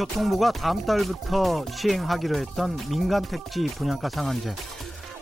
국토교통부가 다음 달부터 시행하기로 했던 민간 택지 분양가 상한제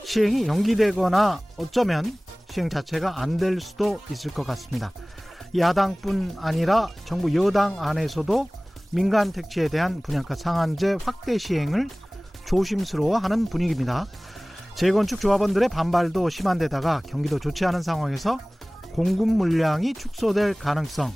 시행이 연기되거나 어쩌면 시행 자체가 안 될 수도 있을 것 같습니다. 야당뿐 아니라 정부 여당 안에서도 민간 택지에 대한 분양가 상한제 확대 시행을 조심스러워하는 분위기입니다. 재건축 조합원들의 반발도 심한 데다가 경기도 좋지 않은 상황에서 공급 물량이 축소될 가능성,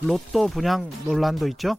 로또 분양 논란도 있죠.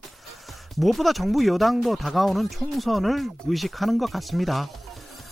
무엇보다 정부 여당도 다가오는 총선을 의식하는 것 같습니다.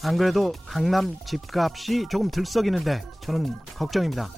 안 그래도 강남 집값이 조금 들썩이는데 저는 걱정입니다.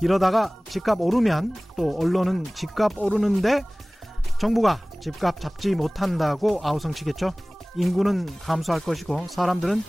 이러다가 집값 오르면 또 언론은 집값 오르는데 정부가 집값 잡지 못한다고 아우성치겠죠. 인구는 감소할 것이고 사람들은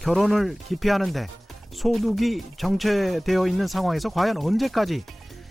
결혼을 기피하는데 소득이 정체되어 있는 상황에서 과연 언제까지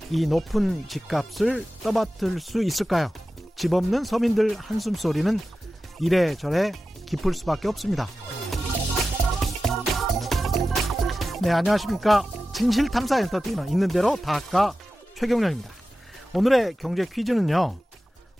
이 높은 집값을 떠받들 수 있을까요? 집 없는 서민들 한숨 소리는 이래저래 깊을 수밖에 없습니다. 네, 안녕하십니까. 진실탐사 엔터테이너 있는 대로 다까 최경령입니다. 오늘의 경제 퀴즈는요.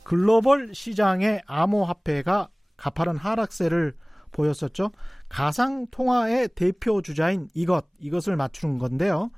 글로벌 시장의 암호화폐가 가파른 하락세를 보였었죠. 가상 통화의 대표 주자인 이것, 이것을 맞추는 건데요.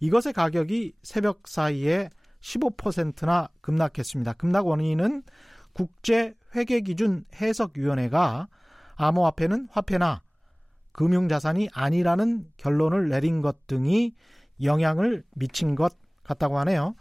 이것의 가격이 새벽 사이에 15%나 급락했습니다. 급락 원인은 국제 회계 기준 해석위원회가 암호화폐는 화폐나 금융자산이 아니라는 결론을 내린 것 등이 영향을 미친 것 같다고 하네요.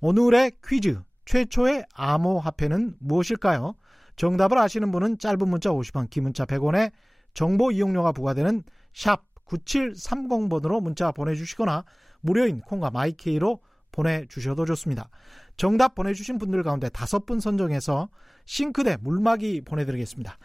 오늘의 퀴즈 최초의 암호화폐는 무엇일까요? 정답을 아시는 분은 짧은 문자 50원, 긴 문자 100원에 정보 이용료가 부과되는 샵 9730번으로 문자 보내주시거나 무료인 콩과 마이케이로 보내주셔도 좋습니다. 정답 보내주신 분들 가운데 다섯 분 선정해서 싱크대 물막이 보내드리겠습니다.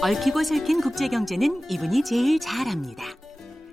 얽히고 설킨 국제경제는 이분이 제일 잘합니다.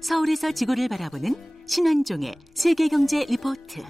서울에서 지구를 바라보는 신환종의 세계경제 리포트.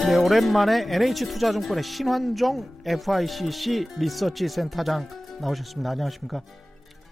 네, 오랜만에 NH투자증권의 신환종 FICC 리서치 센터장 나오셨습니다. 안녕하십니까?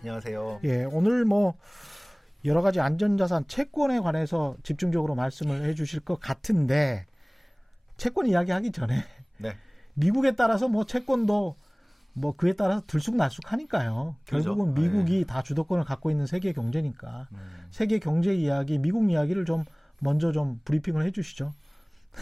안녕하세요. 예, 오늘 뭐 여러 가지 안전자산 채권에 관해서 집중적으로 말씀을 해주실 것 같은데 채권 이야기하기 전에 네. 미국에 따라서 뭐 채권도 뭐 그에 따라서 들쑥날쑥하니까요. 그렇죠. 결국은 미국이 네. 다 주도권을 갖고 있는 세계 경제니까 음. 세계 경제 이야기, 미국 이야기를 좀 먼저 좀 브리핑을 해주시죠.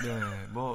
네, 뭐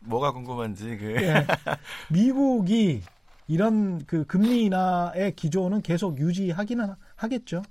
뭐가 궁금한지 그 예. 미국이 이런 그 금리 인하의 기조는 계속 유지하기는 하겠죠.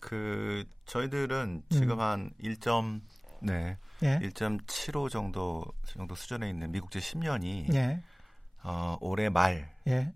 그 저희들은 지금 음. 한 1점 네. 예. 1.75 정도 정도 수준에 있는 미국제 10년이 예. 어, 올해 말또 예.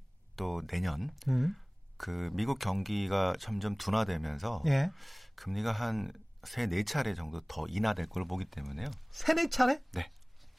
내년 음. 그 미국 경기가 점점 둔화되면서 예. 금리가 한 세네 차례 정도 더 인하될 걸로 보기 때문에요. 세네 차례?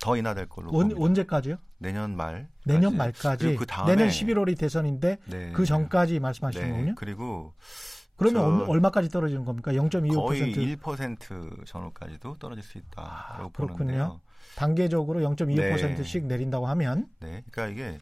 더 인하될 걸로 언, 봅니다. 언제까지요? 내년 말 내년 말까지. 그 다음에 내년 11월이 대선인데 네. 그 전까지 말씀하시는 네. 거군요. 그리고 그러면 얼- 얼마까지 떨어지는 겁니까? 0.25% 거의 1% 전후까지도 떨어질 수 있다라고 아, 그렇군요. 보는데요. 단계적으로 0.25%씩 네. 내린다고 하면 네, 그러니까 이게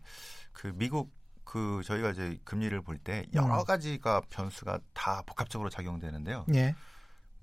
그 미국 그 저희가 이제 금리를 볼 때 여러 음. 가지가 변수가 다 복합적으로 작용되는데요. 예.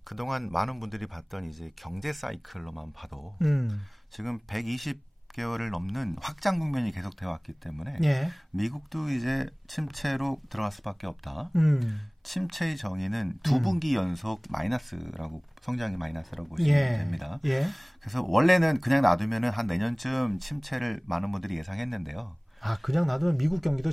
그동안 많은 분들이 봤던 이제 경제 사이클로만 봐도 음. 지금 120개월을 넘는 확장 국면이 계속되어 왔기 때문에 예. 미국도 이제 침체로 들어갈 수밖에 없다. 음. 침체의 정의는 두 음. 분기 연속 마이너스라고 성장이 마이너스라고 보시면 예. 됩니다. 예. 그래서 원래는 그냥 놔두면은 한 내년쯤 침체를 많은 분들이 예상했는데요. 아, 그냥 놔두면 미국 경기도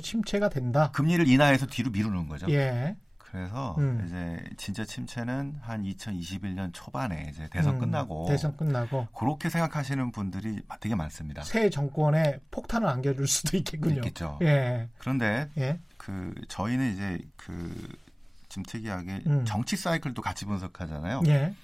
침체가 된다. 금리를 인하해서 뒤로 미루는 거죠. 예. 그래서 음. 이제 진짜 침체는 한 2021년 초반에 이제 대선 음, 끝나고 대선 끝나고 그렇게 생각하시는 분들이 되게 많습니다. 새 정권에 폭탄을 안겨줄 수도 있겠군요. 있겠죠. 예. 그런데 예. 그 저희는 이제 그좀 특이하게 음. 정치 사이클도 같이 분석하잖아요. 예.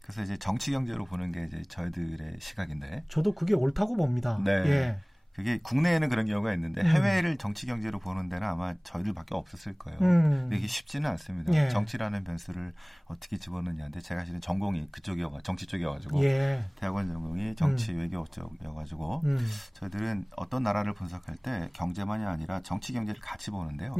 그래서 이제 정치 경제로 보는 게 이제 저희들의 시각인데 저도 그게 옳다고 봅니다. 네. 예. 그게 국내에는 그런 경우가 있는데 음. 해외를 정치 경제로 보는 데는 아마 저희들밖에 없었을 거예요. 음. 이게 쉽지는 않습니다. 예. 정치라는 변수를 어떻게 집어넣냐인데 제가 실은 전공이 그쪽이어 정치 쪽이어가지고 예. 대학원 전공이 정치 외교 쪽이어가지고 음. 저희들은 어떤 나라를 분석할 때 경제만이 아니라 정치 경제를 같이 보는데요.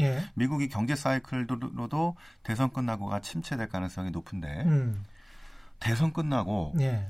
예. 미국이 경제 사이클로도 대선 끝나고가 침체될 가능성이 높은데 음. 대선 끝나고 예.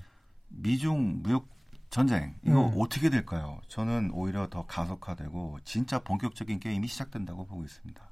미중 무역 전쟁 이거 음. 어떻게 될까요? 저는 오히려 더 가속화되고 진짜 본격적인 게임이 시작된다고 보고 있습니다.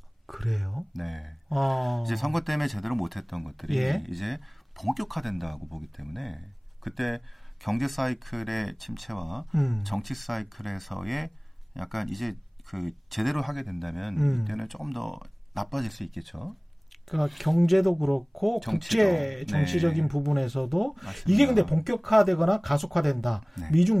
그래요? 네. 어. 이제 선거 때문에 제대로 못했던 것들이 예. 이제 본격화된다고 보기 때문에 그때 경제 사이클의 침체와 음. 정치 사이클에서의 약간 이제 그 제대로 하게 된다면 음. 이때는 조금 더 나빠질 수 있겠죠. 그러니까 경제도 그렇고 정치도. 국제 정치적인 네. 부분에서도 맞습니다. 이게 근데 본격화되거나 가속화된다. 네. 미중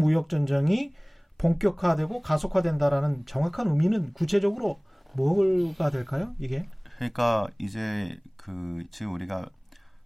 무역 전쟁이 본격화되고 가속화된다라는 정확한 의미는 구체적으로 뭐가 될까요? 이게? 그러니까 이제 그 지금 우리가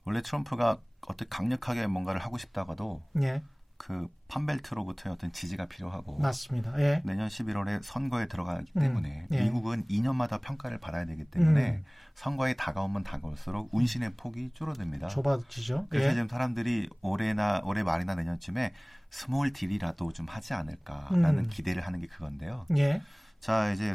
원래 트럼프가 어떻게 강력하게 뭔가를 하고 싶다가도 예, 그 판벨트로부터의 어떤 지지가 필요하고 맞습니다. 예. 내년 11월에 선거에 들어가기 음, 때문에 예. 미국은 2년마다 평가를 받아야 되기 때문에 음. 선거에 다가오면 다가올수록 운신의 폭이 줄어듭니다. 좁아지죠. 그래서 예. 지금 사람들이 올해나 올해 말이나 내년쯤에 small deal이라도 좀 하지 않을까라는 음. 기대를 하는 게 그건데요. 예. 자 이제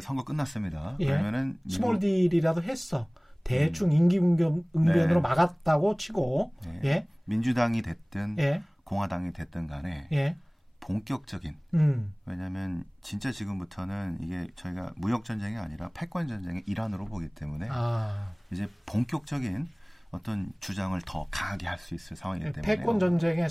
선거 끝났습니다. 예. 그러면은 small deal이라도 했어. 대충 임기응변, 응변으로 네. 막았다고 치고 네. 예. 민주당이 됐든 예. 공화당이 됐든 간에 예. 본격적인 음. 왜냐하면 진짜 지금부터는 이게 저희가 무역 전쟁이 아니라 패권 전쟁의 일환으로 보기 때문에 아. 이제 본격적인 어떤 주장을 더 강하게 할 수 있을 상황이기 때문에 예, 패권 전쟁의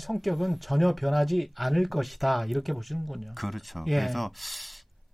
성격은 전혀 변하지 않을 것이다. 이렇게 보시는군요. 그렇죠. 예. 그래서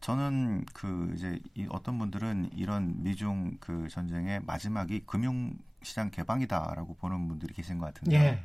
저는 그 이제 이 어떤 분들은 이런 미중 그 전쟁의 마지막이 금융 시장 개방이다라고 보는 분들이 계신 것 같은데요. 예.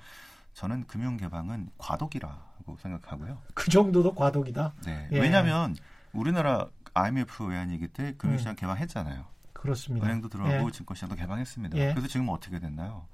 저는 금융 개방은 과도기라고 생각하고요. 그 정도도 과도기다. 네. 예. 왜냐하면 우리나라 IMF 외환위기 때 금융시장 개방했잖아요. 그렇습니다. 은행도 들어가고 예. 증권시장도 개방했습니다. 예. 그래서 지금 어떻게 됐나요?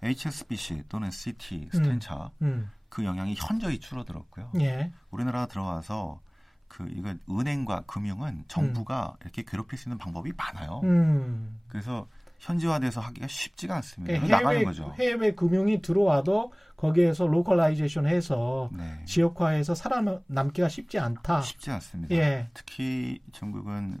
HSBC 또는 Citi, 스탠차 음. 그 영향이 현저히 줄어들었고요. 예. 우리나라 들어와서 그 이거 은행과 금융은 정부가 이렇게 괴롭힐 수 있는 방법이 많아요. 음. 그래서 현지화돼서 하기가 쉽지가 않습니다. 예, 그래서 나가는 해외, 거죠. 해외 금융이 들어와도 거기에서 localization 해서 네. 지역화해서 살아남기가 쉽지 않다. 쉽지 않습니다. 예. 특히 중국은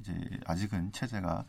이제 아직은 체제가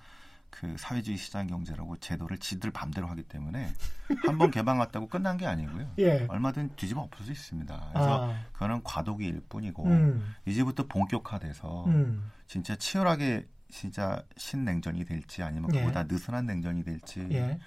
그 사회주의 시장 경제라고 제도를 지들 맘대로 하기 때문에 한 번 개방했다고 끝난 게 아니고요. 예. 얼마든 뒤집어 엎을 수 있습니다. 그래서 아. 그거는 과도기일 뿐이고 음. 이제부터 본격화돼서 음. 진짜 치열하게 진짜 신냉전이 될지 아니면 예. 그보다 느슨한 냉전이 될지 예.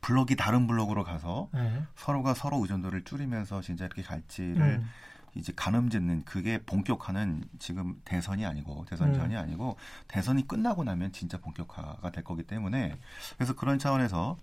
블록이 다른 블록으로 가서 예. 서로가 서로 의존도를 줄이면서 진짜 이렇게 갈지를 음. 이제 가늠짓는 그게 본격화는 지금 대선이 아니고 대선 음. 전이 아니고 대선이 끝나고 나면 진짜 본격화가 될 거기 때문에 그래서 그런 차원에서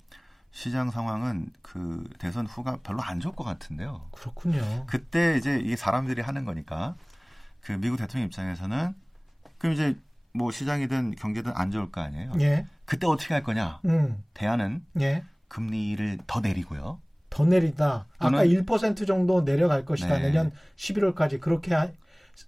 시장 상황은 그 대선 후가 별로 안 좋을 것 같은데요. 그렇군요. 그때 이제 이게 사람들이 하는 거니까 그 미국 대통령 입장에서는 그럼 이제 뭐 시장이든 경제든 안 좋을 거 아니에요. 예. 그때 어떻게 할 거냐? 음. 대안은 예. 금리를 더 내리고요. 더 내린다. 아까 또는- 1% 정도 내려갈 것이다. 네. 내년 11월까지 그렇게 하-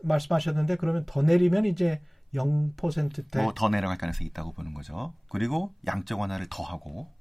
말씀하셨는데 그러면 더 내리면 이제 0%대 뭐더 내려갈 가능성이 있다고 보는 거죠. 그리고 양적 완화를 더 하고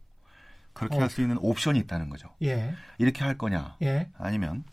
그렇게 어. 할수 있는 옵션이 있다는 거죠. 예. 이렇게 할 거냐? 예. 아니면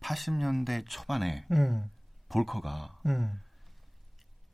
80년대 초반에 음. 볼커가 음.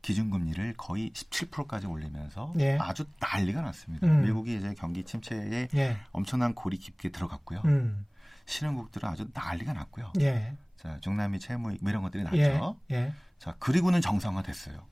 기준금리를 거의 17%까지 올리면서 예. 아주 난리가 났습니다. 음. 미국이 이제 경기 침체에 예. 엄청난 골이 깊게 들어갔고요. 음. 신흥국들은 아주 난리가 났고요. 예. 자, 중남미 채무 뭐 이런 것들이 났죠. 예. 예. 자, 그리고는 정상화 됐어요.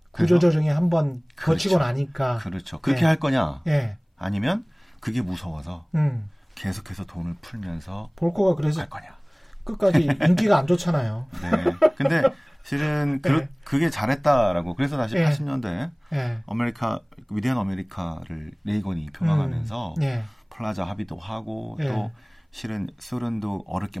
구조조정이 한번 그렇죠. 거치고 나니까 그렇죠. 그렇게 예. 할 거냐? 예. 아니면 그게 무서워서 음. 계속해서 돈을 풀면서 볼커가 그래서 갈 거냐? 끝까지 인기가 안 좋잖아요. 네. 근데 실은 그, 네. 그게 잘했다라고 그래서 다시 예. 80년대 예. 아메리카 위대한 아메리카를 레이건이 표방하면서 음. 예. 플라자 합의도 하고 예. 또 실은 소련도 어렵게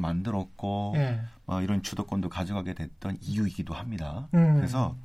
만들었고 예. 뭐 이런 주도권도 가져가게 됐던 이유이기도 합니다. 음. 그래서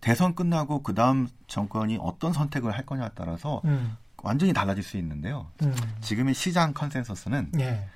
대선 끝나고 그 다음 정권이 어떤 선택을 할 거냐에 따라서 음. 완전히 달라질 수 있는데요. 음. 지금의 시장 컨센서스는 예.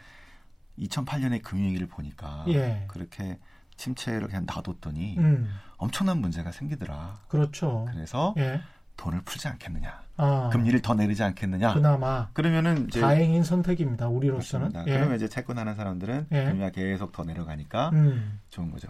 2008년의 금융위기를 보니까 예. 그렇게 침체를 그냥 놔뒀더니 음. 엄청난 문제가 생기더라. 그렇죠. 그래서 예. 돈을 풀지 않겠느냐, 아. 금리를 더 내리지 않겠느냐. 그나마 그러면은 이제 다행인 선택입니다. 우리로서는. 예. 그러면 이제 채권하는 사람들은 예. 금리가 계속 더 내려가니까 음. 좋은 거죠.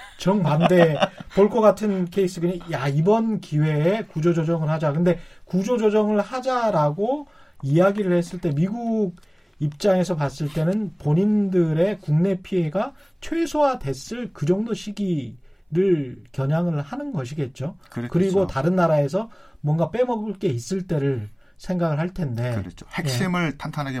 정반대 볼 것 같은 케이스 그냥 야 이번 기회에 구조조정을 하자. 근데 구조조정을 하자라고 이야기를 했을 때 미국 입장에서 봤을 때는 본인들의 국내 피해가 최소화됐을 그 정도 시기를 겨냥을 하는 것이겠죠. 그렇겠죠. 그리고 다른 나라에서 뭔가 빼먹을 게 있을 때를 생각을 할 텐데. 그렇죠. 핵심을 탄탄하게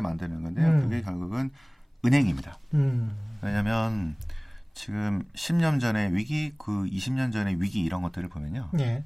만드는 건데요. 음. 그게 결국은 은행입니다. 음, 왜냐하면 지금 10년 전의 위기, 그 20년 전의 위기 이런 것들을 보면요. 예,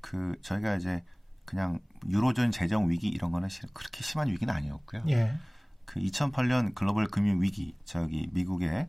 그 저희가 이제 그냥 유로존 재정 위기 이런 거는 실- 그렇게 심한 위기는 아니었고요. 예, 그 2008년 글로벌 금융 위기, 저기 미국의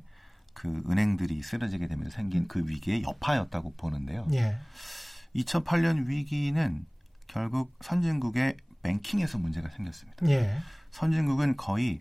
그 은행들이 쓰러지게 되면서 생긴 그 위기의 여파였다고 보는데요. 예, 2008년 위기는 결국 선진국의 뱅킹에서 문제가 생겼습니다. 예, 선진국은 거의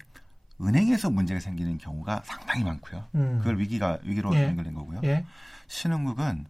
은행에서 문제가 생기는 경우가 상당히 많고요. 음, 그걸 위기가 위기로 예. 연결된 거고요. 예, 신흥국은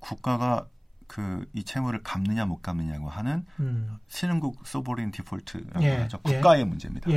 국가가 그 이 채무를 갚느냐 못 갚느냐고 하는 음, 신흥국 소버린 디폴트라고 예, 하죠. 예. 국가의 문제입니다.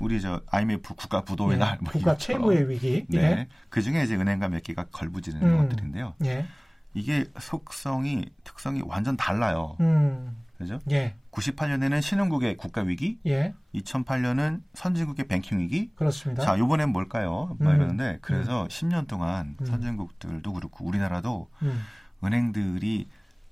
예, 우리 저 IMF 국가 부도의 예. 날, 뭐 국가. 채무의 위기, 네. 예, 그 중에 이제 은행과 몇 개가 걸부지는 음. 것들인데요. 예, 이게 속성이 특성이 완전 달라요. 음, 그죠? 예, 98년에는 신흥국의 국가 위기, 예, 2008년은 선진국의 뱅킹 위기. 그렇습니다. 자, 요번엔 뭘까요? 막 음. 이러는데 그래서 10년 동안 음. 선진국들도 그렇고 우리나라도 음, 은행들이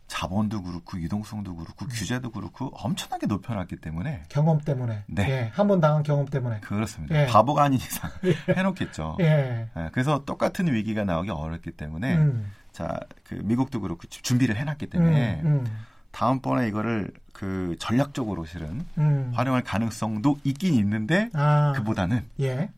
자본도 그렇고 유동성도 그렇고 음. 규제도 그렇고 엄청나게 높여놨기 때문에 경험 때문에, 네. 예, 한번 당한 경험 때문에, 그렇습니다. 예. 바보가 아닌 이상 해놓겠죠. 예, 예, 그래서 똑같은 위기가 나오기 어렵기 때문에 음, 자, 그 미국도 그렇고 지- 준비를 해놨기 때문에 음, 다음번에 이거를 그 전략적으로 실은 음, 활용할 가능성도 있긴 있는데 아, 그보다는 예,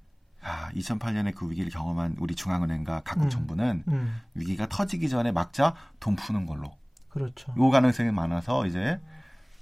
아, 2008년에 그 위기를 경험한 우리 중앙은행과 각국 음. 정부는 음, 위기가 터지기 전에 막자 돈 푸는 걸로 그렇죠. 요 가능성이 많아서 이제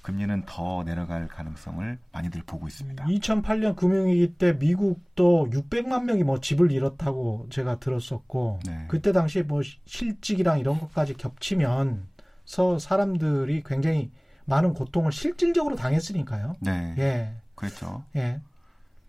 금리는 더 내려갈 가능성을 많이들 보고 있습니다. 2008년 금융위기 때 미국도 600만 명이 뭐 집을 잃었다고 제가 들었었고 네. 그때 당시에 뭐 실직이랑 이런 것까지 겹치면서 사람들이 굉장히 많은 고통을 실질적으로 당했으니까요. 네, 예, 그렇죠. 예,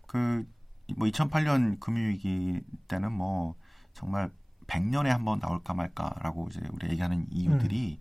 그 뭐 2008년 금융위기 때는 뭐 정말 100년에 한 번 나올까 말까라고 이제 우리 얘기하는 이유들이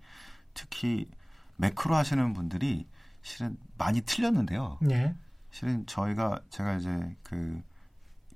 특히 매크로 하시는 분들이 실은 많이 틀렸는데요. 예, 실은 저희가 제가 이제 그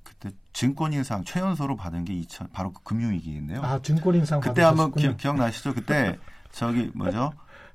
그때 증권인상 최연소로 받은 게 2000, 바로 그 금융위기인데요. 아 증권인상 그때 한번. 기, 기억나시죠? 그때 저기 뭐죠?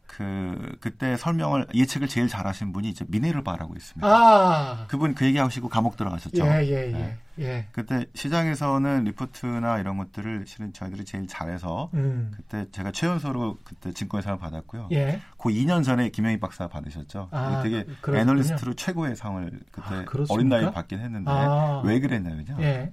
그 그때 설명을 예측을 제일 잘하신 분이 이제 미네르바라고 있습니다. 아, 그분 그 얘기하시고 감옥 들어가셨죠. 예, 예, 예, 네. 예, 그때 시장에서는 리포트나 이런 것들을 실은 저희들이 제일 잘해서 음, 그때 제가 최연소로 그때 증권상을 받았고요. 예, 그 2년 전에 김영희 박사 받으셨죠. 아, 되게 그- 그러셨군요. 애널리스트로 최고의 상을 그때 아? 어린 나이에 받긴 했는데 아. 왜 그랬냐면요. 예,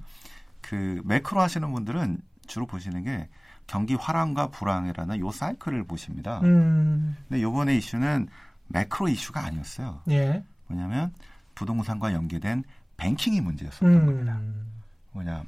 그 매크로 하시는 분들은 주로 보시는 게 경기 화랑과 불황이라는 요 사이클을 보십니다. 음, 근데 요번에 이슈는 매크로 이슈가 아니었어요. 예, 뭐냐면 부동산과 연계된 뱅킹이 문제였었던 겁니다. 음, 뭐냐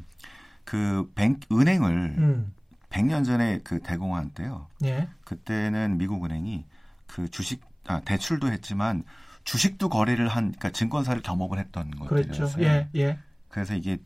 그 뱅, 은행을 음, 100년 전에 그 대공황 때요. 예, 그때는 미국 은행이 그 주식 아, 대출도 했지만 주식도 거래를 한 그러니까 증권사를 겸업을 했던 그렇죠. 것들이었어요. 예, 예, 그래서 이게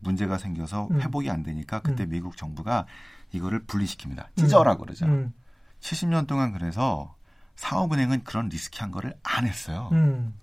문제가 생겨서 음. 회복이 안 되니까 그때 음. 미국 정부가 이거를 분리시킵니다. 찢어라 그러죠. 음, 70년 동안 그래서 상업은행은 그런 리스키한 거를 안 했어요. 음,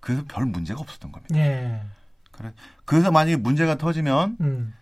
그래서 별 문제가 없었던 겁니다. 예, 그래, 그래서 만약에 문제가 터지면 음,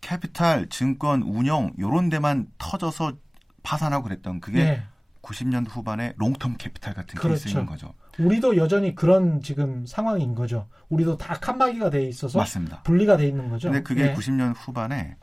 캐피탈, 증권, 운용 요런 데만 터져서 파산하고 그랬던 그게 예. 90년 후반에 Long-Term Capital 같은 그렇죠. 케이스인 거죠. 우리도 여전히 그런 지금 상황인 거죠. 우리도 다 칸막이가 돼 있어서 맞습니다. 분리가 돼 있는 거죠. 근데 그게 예. 90년 후반에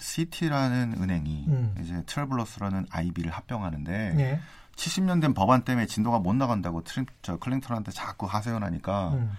Citi라는 은행이 음. 이제 Travelers라는 IB를 합병하는데 예. 70년 된 법안 때문에 진도가 못 나간다고 트림, 저 클린턴한테 자꾸 하소연하니까 음.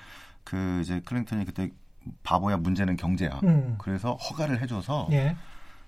그 이제 클린턴이 그때 바보야 문제는 경제야. 음. 그래서 허가를 해줘서 예.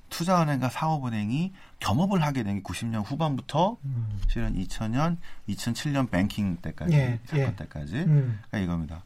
투자은행과 사업은행이 겸업을 하게 된 게 90년 후반부터 음. 실은 2000년, 2007년 뱅킹 때까지 예, 사건 예. 때까지 음. 그러니까 이겁니다.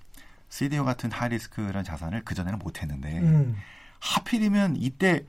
CDO 같은 하이리스크라는 자산을 그 전에는 못했는데 음. 하필이면 이때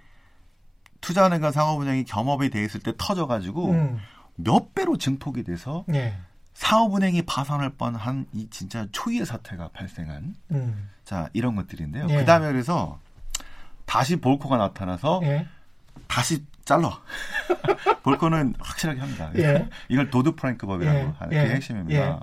투자은행과 상업은행이 겸업이 돼 있을 때 터져가지고 음. 몇 배로 증폭이 돼서 예. 사업은행이 파산할 뻔한 이 진짜 초유의 사태가 발생한 음. 자 이런 것들인데요. 예. 그 다음에 그래서 다시 볼코가 나타나서 예. 다시 잘라. 볼코는 확실하게 합니다. 예. 이걸 도드 프랭크 법이라고 예. 하는 예. 게 핵심입니다. 예.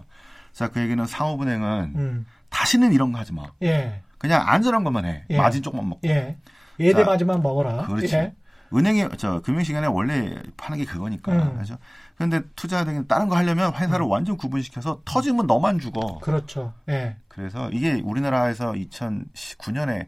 자, 그 얘기는 상업은행은 음. 다시는 이런 거 하지 마. 예. 그냥 안전한 것만 해. 예. 마진 조금만 먹고. 예. 예대 자, 맞이만 먹어라. 그렇지. 예. 은행이 저 금융 시간에 원래 파는 게 그거니까. 음. 그죠? 그런데 투자 등은 다른 거 하려면 회사를 완전 구분시켜서 터지면 너만 죽어. 그렇죠. 예. 그래서 이게 우리나라에서 2019년에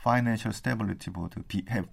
Financial Stability Board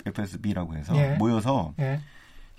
FSB라고 해서 예. 모여서 예.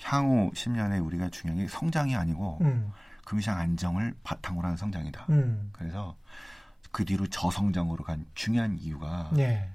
향후 10년에 우리가 중요한 게 성장이 아니고 음. 금융시장 안정을 바탕으로 하는 성장이다. 음. 그래서 그 뒤로 저성장으로 간 중요한 이유가 예.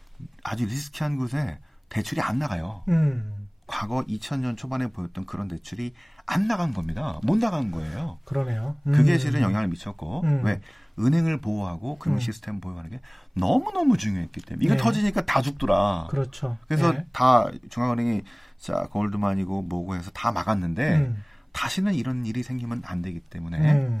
아주 리스키한 곳에 대출이 안 나가요. 음. 과거 2000년 초반에 보였던 그런 대출이 안 나간 겁니다. 못 나간 거예요. 그러네요. 그게 음. 실은 영향을 미쳤고 음. 왜 은행을 보호하고 금융 음. 시스템 보호하는 게 너무 너무 중요했기 때문에 이거 네. 터지니까 다 죽더라. 그렇죠. 그래서 예. 다 중앙은행이 자 골드만이고 뭐고 해서 다 막았는데 음. 다시는 이런 일이 생기면 안 되기 때문에 음.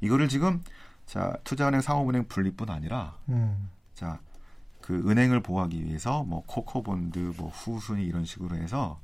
이거를 지금 자 투자은행 상업은행 분리뿐 아니라 음. 자 그 은행을 보호하기 위해서 뭐 코코본드 뭐 후순위 이런 식으로 해서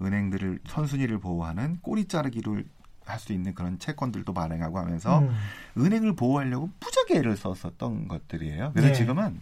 은행들을 선순위를 보호하는 꼬리 자르기를 할 수 있는 그런 채권들도 발행하고 하면서 음. 은행을 보호하려고 무지하게 애를 썼었던 것들이에요. 그래서 네. 지금은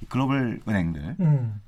이 글로벌 은행들 음.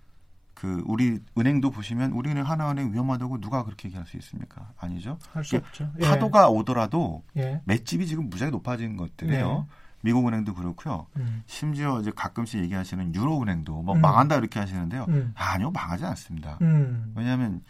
그 우리 은행도 보시면 우리 은행 하나은행 위험하다고 누가 그렇게 얘기할 수 있습니까? 아니죠. 할수 이게 없죠. 예. 파도가 오더라도 예. 맷집이 지금 무지하게 높아진 것들이에요. 미국 은행도 그렇고요. 음. 심지어 이제 가끔씩 얘기하시는 유로은행도 뭐 음. 망한다 이렇게 하시는데요. 음. 아니요, 망하지 않습니다. 음. 왜냐하면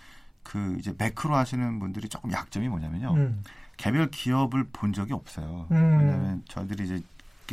그 이제 매크로 하시는 분들이 조금 약점이 뭐냐면요. 음. 개별 기업을 본 적이 없어요. 음. 왜냐하면 저희들이 이제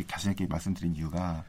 자신 있게 말씀드린 이유가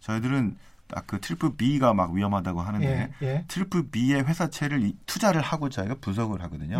저희들은 딱그 triple B가 막 위험하다고 하는데 예. 예. triple B의 회사채를 이- 투자를 하고 저희가 분석을 하거든요.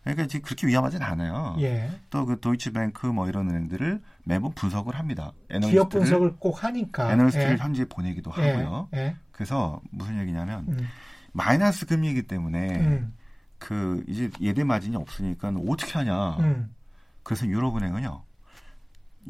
음. 그러니까 지금 그렇게 위험하진 않아요. 예. 또그 도이치뱅크 뭐 이런 은행들을 매번 분석을 합니다. 기업 분석을 꼭 하니까. 애널리스트를 예. 현지에 보내기도 예. 하고요. 예. 그래서 무슨 얘기냐면 음. 마이너스 금리이기 때문에 음. 그 이제 예대 마진이 없으니까 어떻게 하냐. 음. 그래서 유럽은행은요.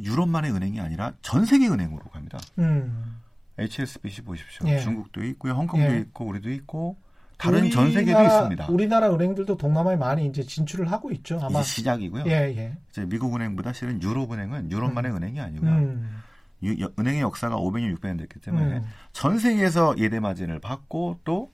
유럽만의 은행이 아니라 전 세계 은행으로 갑니다. 음. HSBC 보십시오. 예. 중국도 있고요, 홍콩도 예. 있고, 우리도 있고, 다른 전 세계도 우리나라- 있습니다. 우리나라 은행들도 동남아에 많이 이제 진출을 하고 있죠. 아마. 이제 시작이고요. 예, 예. 이제 미국 은행보다 실은 유럽 은행은 유럽만의 은행이 아니고요. 음. 유- 여- 은행의 역사가 500년, 600년 됐기 때문에 음. 전 세계에서 예대 마진을 받고 또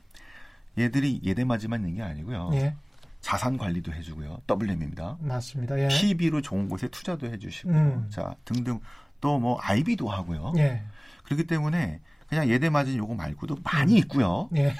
얘들이 예대 마진만 있는 게 아니고요. 예. 자산 관리도 해주고요. WM입니다. 맞습니다. 예. PB로 좋은 곳에 투자도 해주시고, 음. 자 등등 또 뭐 IB도 하고요. 예. 그렇기 때문에 그냥 예대 마진 요거 말고도 많이 있고요. 예.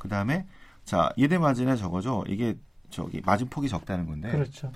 그 다음에 자 예대 마진에 적어줘 이게 저기 마진 폭이 적다는 건데, 그렇죠.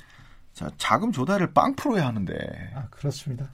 자 자금 조달을 빵 프로에 하는데 아, 그렇습니다.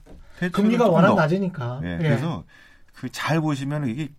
금리가 워낙 더- 낮으니까. 예, 예. 그래서 그 잘 보시면 이게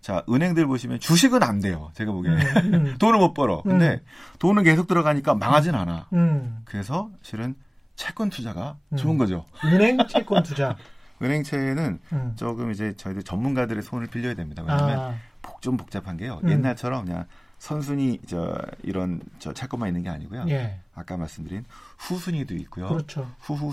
자 은행들 보시면 주식은 안 돼요. 제가 보기에 음, 음. 돈을 못 벌어. 근데 돈은 계속 들어가니까 망하진 않아. 음. 그래서 실은 채권 투자가 음. 좋은 거죠. 은행 채권 투자. 은행채는 음. 조금 이제 저희들 전문가들의 손을 빌려야 됩니다. 왜냐하면 아, 복 좀 복잡한 게요. 음. 옛날처럼 그냥 선순위 저 이런 저 채권만 있는 게 아니고요. 예. 아까 말씀드린 후순위도 있고요. 그렇죠. 후후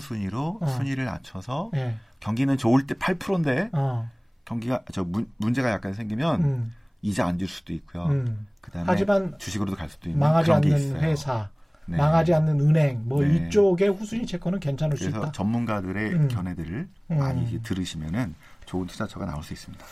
순위로 어. 순위를 낮춰서 예. 경기는 좋을 때 8%인데 어. 경기가 저 문, 문제가 약간 생기면 음. 이자 안 줄 수도 있고요. 음. 그다음에 하지만 주식으로도 갈 수도 있는 망하지 그런 게 않는 있어요. 회사, 네. 망하지 않는 은행, 뭐 네. 이쪽의 후순위 채권은 괜찮을 수 그래서 있다. 전문가들의 음. 견해들을 음. 많이 이제 들으시면은 좋은 투자처가 나올 수 있습니다.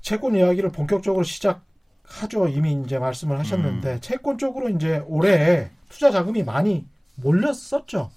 채권 이야기를 본격적으로 시작하죠. 이미 이제 말씀을 하셨는데 음. 채권 쪽으로 이제 올해 투자 자금이 많이 몰렸었죠.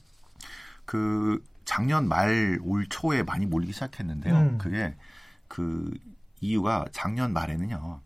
그 작년 말 올 초에 많이 몰리기 시작했는데요. 음. 그게 그 이유가 작년 말에는요.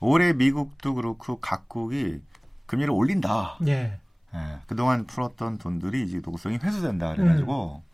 올해 미국도 그렇고 각국이 금리를 올린다. 예. 예, 그동안 풀었던 돈들이 이제 노동성이 회수된다 그래가지고 음.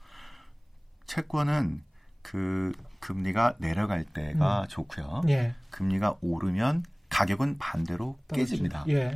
채권은 그 금리가 내려갈 때가 음. 좋고요. 예. 금리가 오르면 가격은 반대로 깨집니다. 예.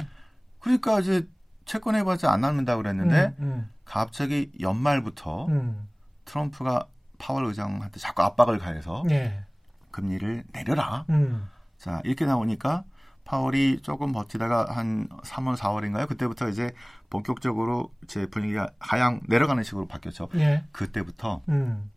그러니까 이제 채권 해봤자 안 남는다 그랬는데 음, 갑자기 연말부터 음, 트럼프가 파월 의장한테 자꾸 압박을 가해서 음. 예. 금리를 내려라. 음, 자 이렇게 나오니까 파월이 조금 버티다가 한 3월, 4월인가요? 그때부터 이제 본격적으로 제 분위기가 하향 내려가는 식으로 바뀌었죠. 예. 그때부터 음,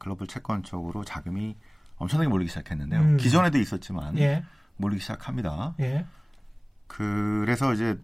글로벌 채권 쪽으로 자금이 엄청나게 몰리기 시작했는데요. 음. 기존에도 있었지만 예. 몰리기 시작합니다. 예. 그래서 이제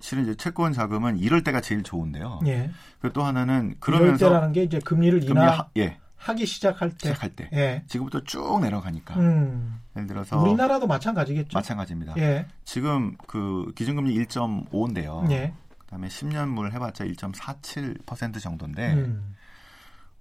실은 이제 채권 자금은 이럴 때가 제일 좋은데요. 예. 그또 하나는 그러면서 때라는 게 이제 금리를 금리 인하 하, 예 하기 시작할 때. 시작할 때 예. 지금부터 쭉 내려가니까 음, 예를 들어서 우리나라도 마찬가지겠죠. 마찬가지입니다. 예. 지금 그 기준금리 1.5인데요. 예. 그다음에 10년물 해봤자 1.47% 정도인데 음.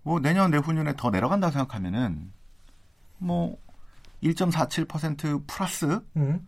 뭐 내년 내후년에 더 내려간다고 생각하면은 뭐 1.47% 플러스 음.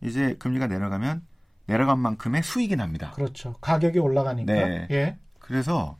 이제 금리가 내려가면 내려간 만큼의 수익이 납니다. 그렇죠. 가격이 올라가니까. 네. 예. 그래서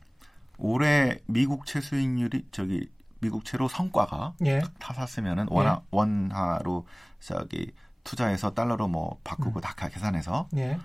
올해 미국채 수익률이 저기 미국채로 성과가 예. 타샀으면은 원화 원화로 저기 투자해서 달러로 뭐 바꾸고 음. 다 계산해서 예.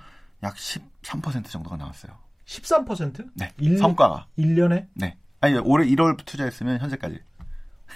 약 13% 정도가 나왔어요. 13%? 네. 일- 성과가. 1년에? 네. 아니 올해 1월 투자했으면 현재까지.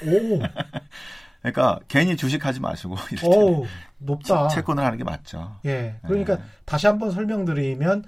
오. 그러니까 괜히 주식하지 마시고 오. 높다. 채- 채권을 하는 게 맞죠. 예. 그러니까 네. 다시 한번 설명드리면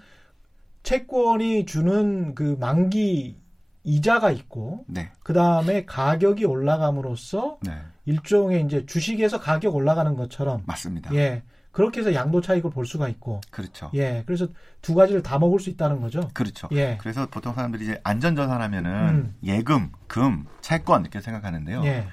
채권이 주는 그 만기 이자가 있고 네. 그다음에 가격이 올라감으로써 네. 일종의 이제 주식에서 가격 올라가는 것처럼 맞습니다. 예. 그렇게 해서 양도 차익을 볼 수가 있고 그렇죠. 예. 그래서 두 가지를 다 먹을 수 있다는 거죠. 그렇죠. 예. 그래서 보통 사람들이 이제 안전자산하면은 음. 예금, 금, 채권 이렇게 생각하는데요. 예.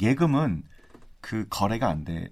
예금은 그 거래가 안 돼.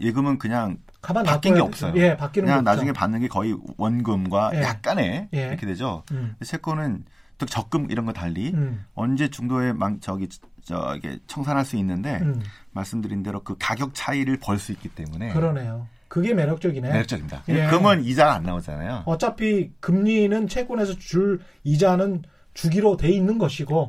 예금은 그냥 가만 바뀐 게 없어요. 예, 바뀌는 게 그냥. 나중에 받는 게 거의 원금과 예. 약간의 예. 이렇게 되죠. 음. 채권은 또 적금 이런 거 달리 음. 언제 중도에 망 저기 저게 청산할 수 있는데 음. 말씀드린 대로 그 가격 차이를 벌 수 있기 때문에 그러네요. 그게 매력적이네. 매력적입니다. 예. 금은 이자가 안 나오잖아요. 어차피 금리는 채권에서 줄 이자는 주기로 돼 있는 것이고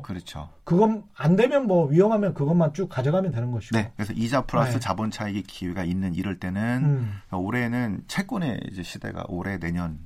그렇죠. 그건 안 되면 뭐 위험하면 그것만 쭉 가져가면 되는 것이고. 네. 그래서 이자 플러스 네. 자본 차익의 기회가 있는 이럴 때는 음. 올해는 채권의 이제 시대가 올해 내년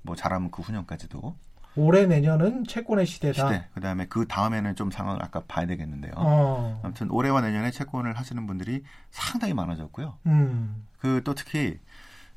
뭐 잘하면 그 후년까지도 올해 내년은 채권의 시대다. 시대. 그다음에 그 다음에는 좀 상황을 아까 봐야 되겠는데요. 어. 아무튼 올해와 내년에 채권을 하시는 분들이 상당히 많아졌고요. 음. 그또 특히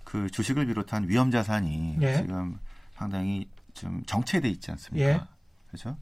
그 주식을 비롯한 위험 자산이 예. 지금 상당히 좀 정체돼 있지 않습니까? 예. 그렇죠?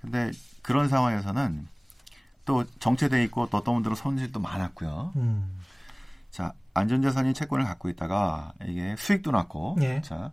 근데 그런 상황에서는 또 정체돼 있고 또 어떤 분들은 손실도 많았고요. 음. 자, 안전자산인 채권을 갖고 있다가 이게 수익도 났고, 예. 자,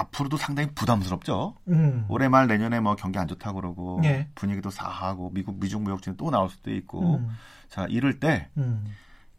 앞으로도 상당히 부담스럽죠. 음. 올해 말 내년에 뭐 경기 안 좋다고 그러고 예. 분위기도 싸하고 미국 미중 무역chiến 또 나올 수도 있고 음. 자 이럴 때 음.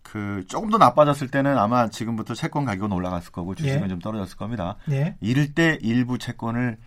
그 조금 더 나빠졌을 때는 아마 지금부터 채권 가격은 올라갔을 거고 주식은 예. 좀 떨어졌을 겁니다. 예. 이럴 때 일부 채권을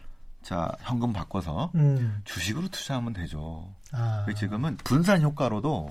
자 현금 바꿔서 음. 주식으로 투자하면 되죠. 아. 지금은 분산 효과로도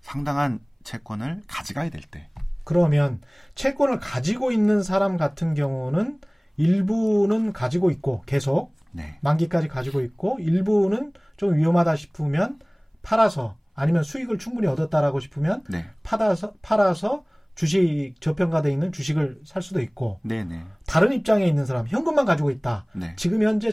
상당한 채권을 가져가야 될 때. 그러면 채권을 가지고 있는 사람 같은 경우는 일부는 가지고 있고 계속 네. 만기까지 가지고 있고 일부는 좀 위험하다 싶으면 팔아서 아니면 수익을 충분히 얻었다라고 싶으면 네. 팔아서 팔아서 주식 저평가돼 있는 주식을 살 수도 있고 네, 네. 다른 입장에 있는 사람 현금만 가지고 있다. 네. 지금 현재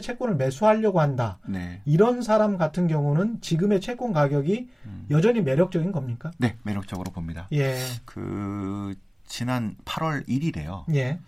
채권을 매수하려고 한다. 네. 이런 사람 같은 경우는 지금의 채권 가격이 음. 여전히 매력적인 겁니까? 네, 매력적으로 봅니다. 예. 그 지난 8월 1일에요. 예.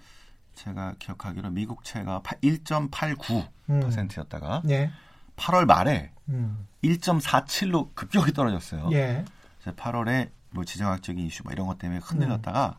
제가 기억하기로 미국채가 1.89%였다가 음. 예. 8월 말에 음. 1.47로 급격히 떨어졌어요. 예. 그래서 8월에 뭐 지정학적인 이슈 뭐 이런 것 때문에 흔들렸다가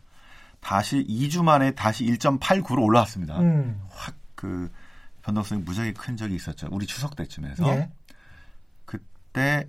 다시 2주 만에 다시 1.89로 올라왔습니다. 음. 확그 변동성이 무지하게 큰 적이 있었죠. 우리 추석 때쯤에서 예. 그때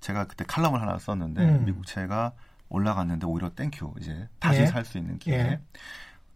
제가 그때 칼럼을 하나 썼는데 음. 미국채가 올라갔는데 오히려 thank you 이제 다시 예. 살수 있는 기회. 예.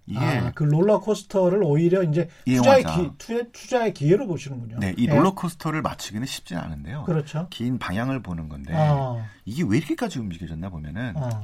이게 아, 그 롤러코스터를 오히려 이제. 투자의 기, 투자, 투자의 기회로 보시는군요. 네, 이 예. 롤러코스터를 맞추기는 쉽진 않은데요. 그렇죠. 긴 방향을 보는 건데 어, 이게 왜 이렇게까지 움직여졌나 보면은 어.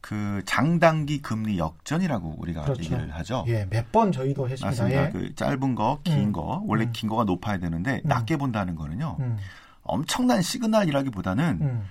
그 장단기 금리 역전이라고 우리가 그렇죠. 얘기를 하죠. 예, 몇 번 저희도 했습니다. 맞습니다. 예. 그 짧은 거, 긴 음. 거, 원래 음. 긴 거가 높아야 되는데 음. 낮게 본다는 거는요. 음, 엄청난 시그널이라기보다는 음,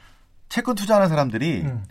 채권 투자하는 사람들이 음.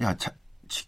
야 자, 치-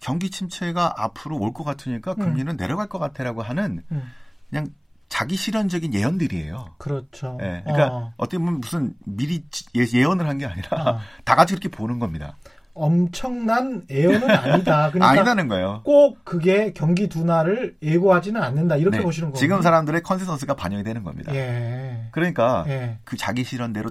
경기 침체가 앞으로 올 것 같으니까 금리는 내려갈 것 같아라고 하는 음. 그냥 자기 실현적인 예언들이에요. 그렇죠. 예, 그러니까 어, 어. 떻게 보면 무슨 미리 지- 예- 예언을 한 게 아니라 어. 다 같이 이렇게 보는 겁니다. 엄청난 예언은 아니다. 그러니까 아니다는 거예요. 꼭 그게 경기 둔화를 예고하지는 않는다. 이렇게 네, 보시는 거예요. 지금 사람들의 컨센서스가 반영이 되는 겁니다. 예. 그러니까 예. 그 자기 실현대로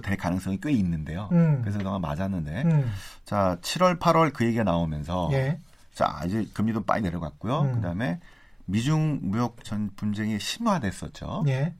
될 가능성이 꽤 있는데요. 음. 그래서 그동안 맞았는데 음. 자 7월 8월 그 얘기가 나오면서 예. 자 이제 금리도 빨리 내려갔고요. 음. 그다음에 미중 무역 전 분쟁이 심화됐었죠. 예.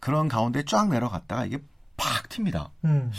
그런 가운데 쫙 내려갔다가 이게 팍 튑니다. 음.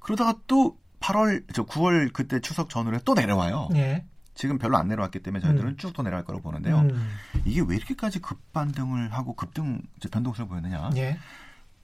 그러다가 또 8월 저 9월 그때 추석 전후에 또 내려와요. 예. 지금 별로 안 내려왔기 때문에 저희들은 음. 쭉더 내려갈 거라고 보는데요. 음. 이게 왜 이렇게까지 급반등을 하고 급등 변동성을 보였느냐? 예.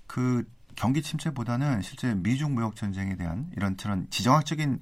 그 경기 침체보다는 실제 미중 무역 전쟁에 대한 이런 저런 지정학적인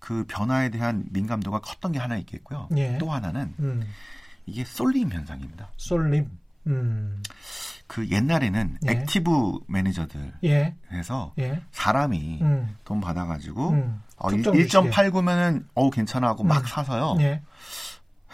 그 변화에 대한 민감도가 컸던 게 하나 있겠고요. 예. 또 하나는 음. 이게 쏠림 현상입니다. 쏠림. 음. 그 옛날에는 예. active manager들 예. 해서 예. 사람이 음. 돈 받아가지고 음. 어, 특정 주식에. 1.89면은 어우 괜찮아 하고 막 음. 사서요. 예.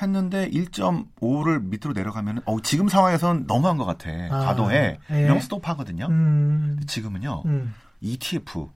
했는데 1.5를 밑으로 내려가면은 어 지금 상황에서는 너무한 것 같아. 아, 과도해. 예. 이러면 스톱하거든요. 음. 지금은요. 음. ETF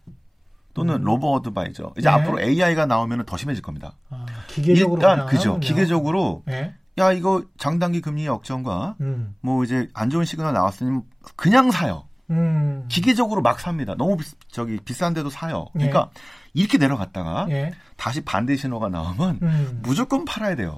또는 음. robo advisor 이제 네. 앞으로 AI가 나오면 더 심해질 겁니다. 아, 기계적으로 일단 그죠. 기계적으로 예. 야 이거 장단기 금리 역전과 음. 뭐 이제 안 좋은 시그널 나왔으니 그냥 사요. 음. 기계적으로 막 삽니다. 너무 비, 저기 비싼데도 사요. 예. 그러니까 이렇게 내려갔다가 예. 다시 반대 신호가 나오면 음. 무조건 팔아야 돼요.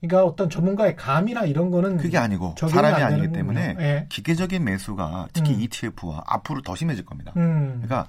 그러니까 어떤 전문가의 감이나 이런 거는 그게 아니고 사람이 안 아니기. 때문에 예. 기계적인 매수가 특히 음. ETF와 앞으로 더 심해질 겁니다. 음. 그러니까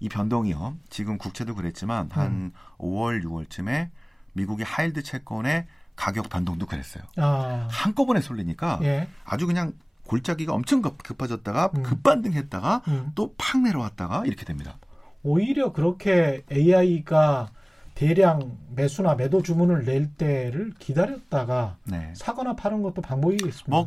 이 변동이요. 지금 국채도 그랬지만 한 5월, 6월쯤에 미국의 하일드 채권의 가격 변동도 그랬어요. 아. 한꺼번에 쏠리니까 예. 아주 그냥 골짜기가 엄청 급, 급해졌다가 음. 급반등했다가 음. 또팍 내려왔다가 이렇게 됩니다. 오히려 그렇게 AI가 대량 매수나 매도 주문을 낼 때를 기다렸다가 네. 사거나 파는 것도 방법이겠습니다. 뭐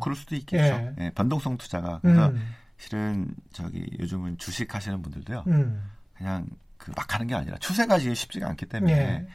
그럴 수도 있겠죠. 예. 예, 변동성 투자가 그래서 음. 실은 저기 요즘은 주식 하시는 분들도요. 음. 그냥 그 막 하는 게 아니라 추세가 지금 쉽지가 않기 때문에 예.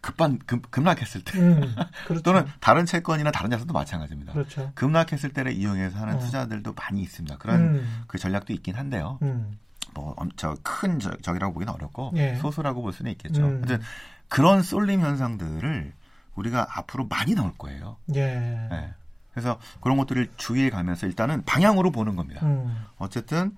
급반 급, 급락했을 때 음. 그렇죠. 또는 다른 채권이나 다른 자산도 마찬가지입니다. 그렇죠. 급락했을 때를 이용해서 하는 어. 투자들도 많이 있습니다. 그런 음. 그 전략도 있긴 한데요. 음. 뭐저큰 적이라고 보기는 어렵고 예. 소수라고 볼 수는 있겠죠. 음. 하여튼 그런 쏠림 현상들을 우리가 앞으로 많이 나올 거예요. 예. 예. 그래서 그런 것들을 주의해 가면서 일단은 방향으로 보는 겁니다. 음. 어쨌든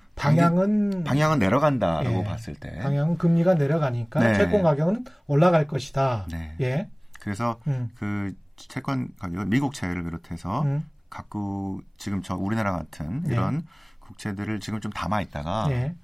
방향은 방향은 내려간다라고 예. 봤을 때. 방향은 금리가 내려가니까 네. 채권 가격은 올라갈 것이다. 네. 예. 그래서 음. 그 채권 가격 미국 채를 비롯해서 음. 각국 지금 저 우리나라 같은 네. 이런 국채들을 지금 좀 담아 있다가 예.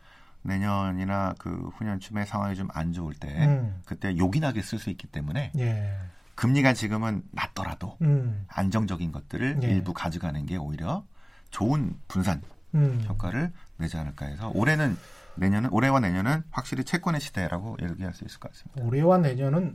내년이나 그 후년쯤에 상황이 좀 안 좋을 때 음. 그때 요긴하게 쓸 수 있기 때문에 예. 금리가 지금은 낮더라도 음. 안정적인 것들을 네. 일부 가져가는 게 오히려 좋은 분산 음. 효과를 내지 않을까 해서 올해는 내년은 올해와 내년은 확실히 채권의 시대라고 얘기할 수 있을 것 같습니다. 올해와 내년은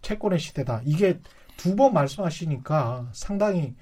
채권의 시대다. 이게 두 번 말씀하시니까 상당히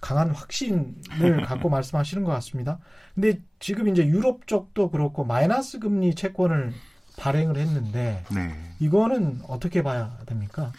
강한 확신을 갖고 말씀하시는 것 같습니다. 근데 지금 이제 유럽 쪽도 그렇고 마이너스 금리 채권을 발행을 했는데 네. 이거는 어떻게 봐야 됩니까?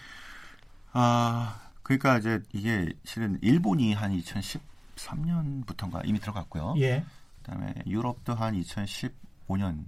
아, 그러니까 이제 이게 실은 일본이 한 2013년부터인가 이미 들어갔고요. 예. 그다음에 유럽도 한 2015년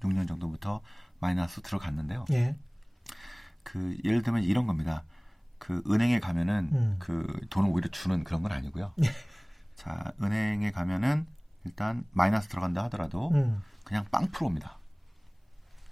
6년 정도부터 마이너스 들어갔는데요. 예. 그 예를 들면 이런 겁니다. 그 은행에 가면은 음. 그 돈을 오히려 주는 그런 건 아니고요. 예. 자, 은행에 가면은 일단 마이너스 들어간다 하더라도 음. 그냥 빵 프로입니다.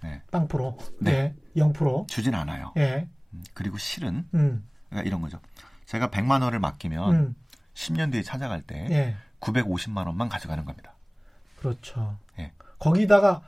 네. 빵 프로. 네. 예. 0%. 주진 않아요. 예. 음, 그리고 실은 음. 그러니까 이런 거죠. 제가 100만 원을 맡기면 음. 10년 뒤에 찾아갈 때 예. 950만 원만 가져가는 겁니다. 그렇죠. 예. 거기다가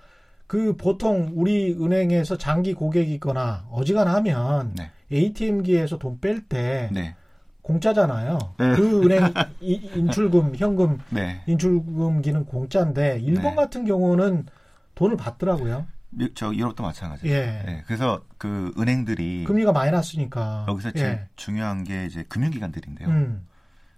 그 보통 우리 은행에서 장기 고객이거나 어지간하면 네. ATM기에서 돈 뺄때 네. 공짜잖아요. 네. 그 은행 이- 인출금, 현금 네. 인출금기는 공짜인데 일본 네. 같은 경우는 돈을 받더라고요. 미- 저 유럽도 마찬가지예요. 예. 네, 그래서 그 은행들이 금리가 마이너스니까. 여기서 제일 예. 중요한 게 이제 금융기관들인데요. 음,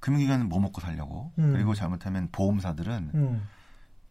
금융기관은 뭐 먹고 살려고 음. 그리고 잘못하면 보험사들은 음,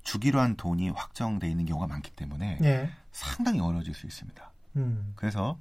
주기로 한 돈이 확정돼 있는 경우가 많기 때문에 예, 상당히 어려워질 수 있습니다. 음, 그래서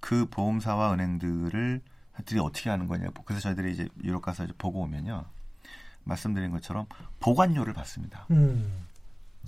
그 보험사와 은행들을 들이 어떻게 하는 거냐. 그래서 저희들이 이제 유럽 가서 이제 보고 오면요. 말씀드린 것처럼 보관료를 받습니다. 음,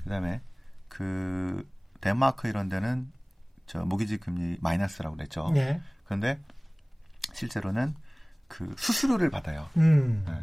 그다음에 그 덴마크 이런 데는 저 모기지 금리 마이너스라고 그랬죠. 예, 그런데 실제로는 그 수수료를 받아요. 음, 네.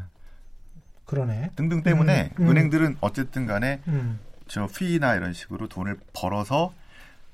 그러네. 등등 때문에 음, 음. 은행들은 어쨌든 간에 음, 저 피나 이런 식으로 돈을 벌어서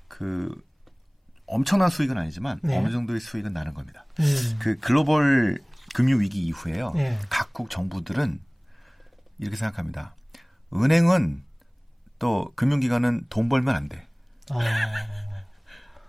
그 엄청난 수익은 아니지만 네. 어느 정도의 수익은 나는 겁니다. 음, 그 글로벌 금융 위기 이후에요. 예, 각국 정부들은 이렇게 생각합니다. 은행은 또 금융기관은 돈 벌면 안 돼. 아,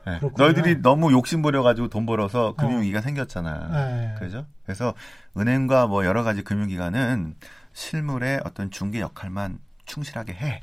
네. 너희들이 너무 욕심 부려가지고 돈 벌어서 어. 금융위기가 생겼잖아. 네. 그죠? 그래서 은행과 뭐 여러 가지 금융기관은 실물의 어떤 중개 역할만 충실하게 해.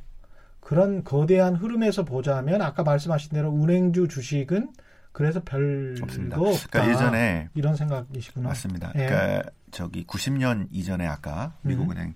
그런 거대한 흐름에서 보자면 아까 말씀하신 대로 은행주 주식은 그래서 별거 없습니다. 없다. 그러니까 예전에 이런 생각이시구나. 맞습니다. 예. 그러니까 저기 90년 이전에 아까 음. 미국은행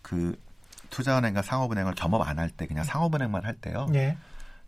그 투자은행과 상업은행을 겸업 안 할 때 그냥 상업은행만 할 때요. 예.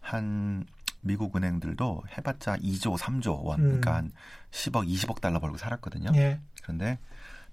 한 미국 은행들도 해봤자 2조, 3조 원, 음. 그러니까 한 10억, 20억 달러 벌고 살았거든요. 예. 그런데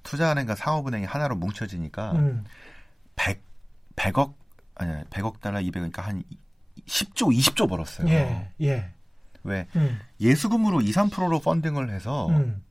투자은행과 상업은행이 하나로 뭉쳐지니까 음. 100, 100억, 아니, 100억 달러, 200, 그러니까 한 10조, 20조 벌었어요. 예. 예. 왜? 음. 예수금으로 2, 3%로 펀딩을 해서 음.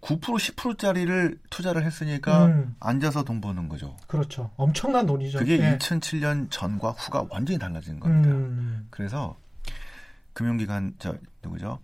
9%, 10%짜리를 투자를 했으니까 음. 앉아서 돈 버는 거죠. 그렇죠. 엄청난 돈이죠. 그게 예. 2007년 전과 후가 완전히 달라진 겁니다. 음. 그래서 금융기관 저 누구죠?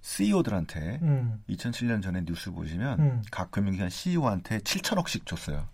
CEO들한테 음. 2007년 전에 뉴스 보시면 음. 각 금융기관 CEO한테 7천억씩 줬어요.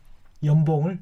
연봉을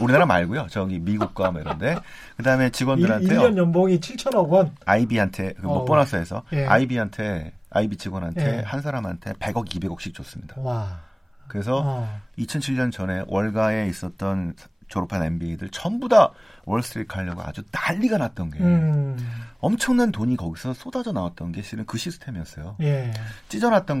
우리나라 말고요. 저기 미국과 뭐 이런데 그다음에 일 직원들한테요. 1년 연봉이 7천억 원. IB한테 그뭐 어우. 보너스에서 예. IB한테 IB 직원한테 예. 한 사람한테 100억, 200억씩 줬습니다. 와. 그래서 어. 2007년 전에 월가에 있었던 졸업한 MBA들 전부 다 월스트리트 가려고 아주 난리가 났던 게 음. 엄청난 돈이 거기서 쏟아져 나왔던 게 실은 그 시스템이었어요. 예. 찢어놨던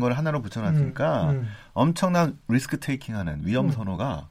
걸 하나로 붙여놨으니까 음, 음. 엄청난 리스크 테이킹하는 위험 음. 선호가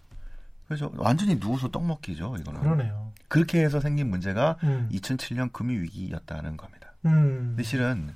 그래서 완전히 누워서 떡 먹기죠. 이거는 그러네요. 그렇게 해서 생긴 문제가 음. 2007년 금융 위기였다는 겁니다. 음. 근데 실은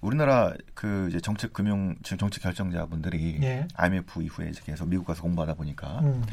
우리나라 그 이제 정책 금융 정책 결정자분들이 예. IMF 이후에 이제 계속 미국 가서 공부하다 보니까 음.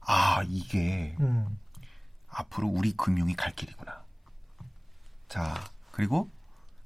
아 이게 음. 앞으로 우리 금융이 갈 길이구나. 자 그리고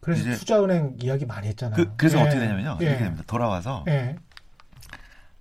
그래서 이제- 투자은행 이야기 많이 했잖아요. 그, 그래서 예. 어떻게 되냐면요. 예. 이렇게 됩니다. 돌아와서 예.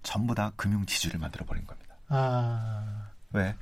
전부 다 금융 지주를 만들어 버린 겁니다. 아. 왜?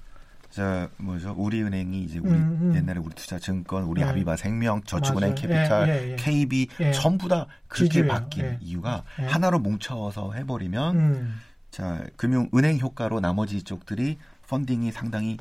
저 뭐죠? 우리은행이 이제 우리 음, 음. 옛날에 우리 투자증권, 우리 네. 아비바 생명, 저축은행, 맞아요. 캐피탈, 예, 예, 예. KB 예. 전부 다 그렇게 지주예요. 바뀐 예. 이유가 예. 하나로 뭉쳐서 해버리면 음. 자 금융 은행 효과로 나머지 쪽들이 펀딩이 상당히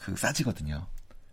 그 싸지거든요.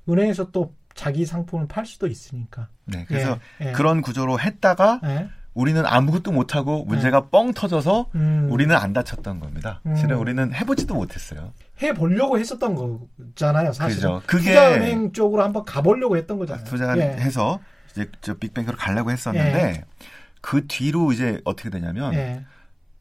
은행에서 또 자기 상품을 팔 수도 있으니까. 네, 그래서. 그런 구조로 했다가 예. 우리는 아무것도 못하고 문제가 뻥 터져서 음. 우리는 안 다쳤던 겁니다. 음. 실은 우리는 해보지도 못했어요. 해 보려고 했었던 거잖아요, 사실. 그죠. 그게- 투자은행 쪽으로 한번 가보려고 했던 거잖아요. 예. 투자해서 이제 저 빅뱅크로 가려고 했었는데 그 뒤로 이제 어떻게 되냐면 예.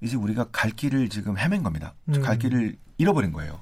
이제 우리가 갈 길을 지금 헤맨 겁니다. 음. 갈 길을 잃어버린 거예요.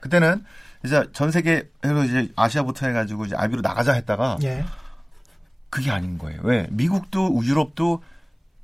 그때는 이제 전 세계에서 이제 아시아부터 해가지고 이제 아비로 나가자 했다가 예. 그게 아닌 거예요. 왜? 미국도 유럽도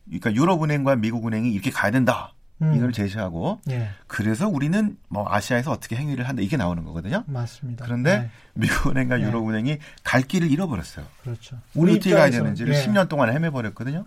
그러니까 유럽은행과 미국은행이 이렇게 가야 된다. 음. 이걸 제시하고 예. 그래서 우리는 뭐 아시아에서 어떻게 행위를 한다 이게 나오는 거거든요. 맞습니다. 그런데 네, 미국은행과 네. 유럽은행이 갈 길을 잃어버렸어요. 그렇죠. 우리 어떻게 가야 되는지를 예. 10년 동안 헤매버렸거든요.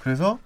그래서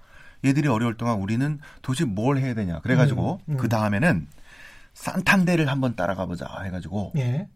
얘들이 어려울 동안 우리는 도대체 뭘 해야 되냐. 그래가지고 음, 음. 그 다음에는 산탄데를 한번 따라가 보자 해가지고 예.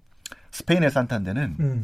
스페인의 산탄데는 음.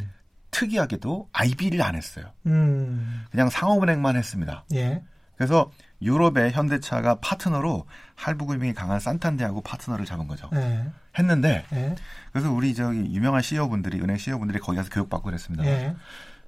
특이하게도 IB를 안 했어요. 음. 그냥 상업은행만 했습니다. 예. 그래서 유럽의 현대차가 파트너로 할부금융이 강한 산탄데하고 파트너를 잡은 거죠. 예. 했는데 예. 그래서 우리 저기 유명한 CEO분들이 은행 CEO분들이 거기 가서 교육받고 그랬습니다. 예.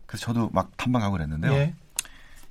그래서 저도 막 탐방하고 그랬는데요. 예.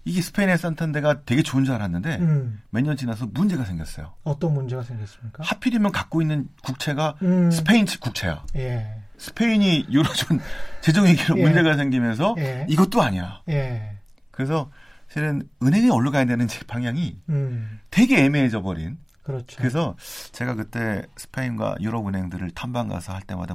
이게 스페인의 산탄데가 되게 좋은 줄 알았는데 음. 몇년 지나서 문제가 생겼어요. 어떤 문제가 생겼습니까? 하필이면 갖고 있는 국채가 음. 스페인 측 국채야. 예. 스페인이 유로존 재정 위기로 예. 문제가 생기면서 예. 이것도 아니야. 예. 그래서 실은 은행이 어디로 가야 되는 지 방향이 음. 되게 애매해져 버린. 그렇죠. 그래서 제가 그때 스페인과 유럽 은행들을 탐방 가서 할 때마다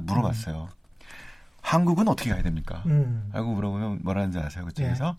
물어봤어요. 한국은 어떻게 가야 됩니까? 음. 라고 물어보면 뭐라는지 아세요? 그쪽에서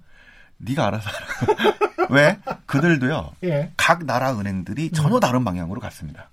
네가 알아서 하라. 왜? 그들도요. 예. 각 나라 은행들이 전혀 다른 방향으로 갔습니다.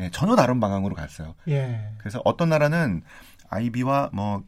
음. 예, 전혀 다른 방향으로 갔어요. 예. 그래서 어떤 나라는 IB와 뭐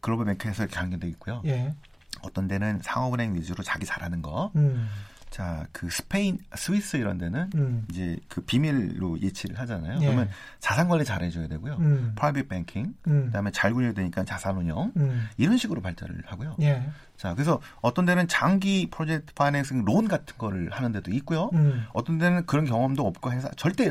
글로벌 뱅크에서 이렇게 연결돼 있고요. 예. 어떤 데는 상업은행 위주로 자기 잘하는 거. 음. 자, 그 스페인, 스위스 이런 데는 음. 이제 그 비밀로 예치를 하잖아요. 예. 그러면 자산 관리 잘 해줘야 되고요. 음. private banking, 음. 그다음에 잘 굴려야 되니까 자산 운용 음. 이런 식으로 발전을 하고요. 예. 자, 그래서 어떤 데는 장기 project financing loan 같은 거를 하는 데도 있고요. 음. 어떤 데는 그런 경험도 없고 행사 절대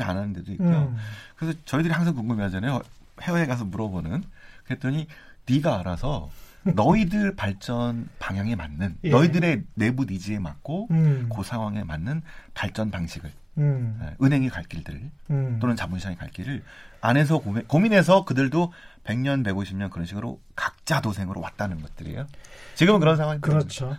안 하는 데도 있고요. 음. 그래서 저희들이 항상 궁금해 하잖아요. 해외에 가서 물어보는. 그랬더니 네가 알아서 너희들 발전 방향에 맞는 예. 너희들의 내부 니즈에 맞고 음. 그 상황에 맞는 발전 방식을 음. 예, 은행이 갈 길들 음. 또는 자본시장이 갈 길을 안에서 고민, 고민 해서 그들도 100년, 150년 그런 식으로 각자 도생으로 왔다는 것들이에요. 지금은 그런 상황입니다. 그렇죠.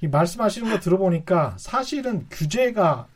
이 말씀하시는 거 들어보니까 사실은 규제가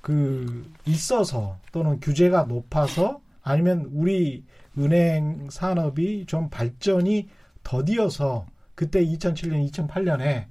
그 있어서 또는 규제가 높아서 아니면 우리 은행 산업이 좀 발전이 더디어서 그때 2007년, 2008년에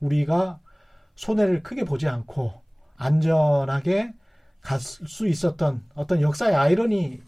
우리가 손해를 크게 보지 않고 안전하게 갈 수 있었던 어떤 역사의 아이러니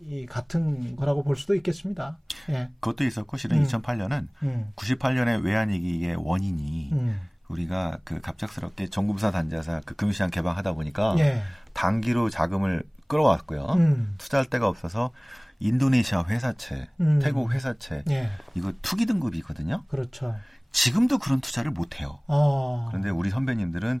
이 같은 거라고 볼 수도 있겠습니다. 예. 그것도 있었고 실은 음. 2008년은 음. 98년의 외환위기의 원인이 음. 우리가 그 갑작스럽게 정부사 단자사 그 금융시장 개방하다 보니까 예. 단기로 자금을 끌어왔고요. 음. 투자할 데가 없어서 인도네시아 회사채, 음. 태국 회사채 예. 이거 투기 등급이거든요. 그렇죠. 지금도 그런 투자를 못 해요. 어. 그런데 우리 선배님들은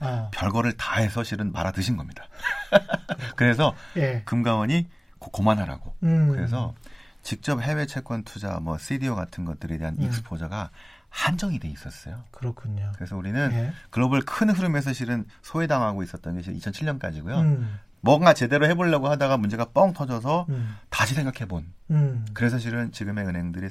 아, 별거를 다 해서 실은 말아 드신 겁니다. 그래서 예. 금감원이 고, 그만하라고. 음. 그래서 직접 해외 채권 투자, 뭐 CDO 같은 것들에 대한 음. 익스포저가 한정이 돼 있었어요. 그렇군요. 그래서 우리는 예. 글로벌 큰 흐름에서 실은 소외당하고 있었던 게 2007년까지고요. 음. 뭔가 제대로 해보려고 하다가 문제가 뻥 터져서 음. 다시 생각해본. 음. 그래서 실은 지금의 은행들의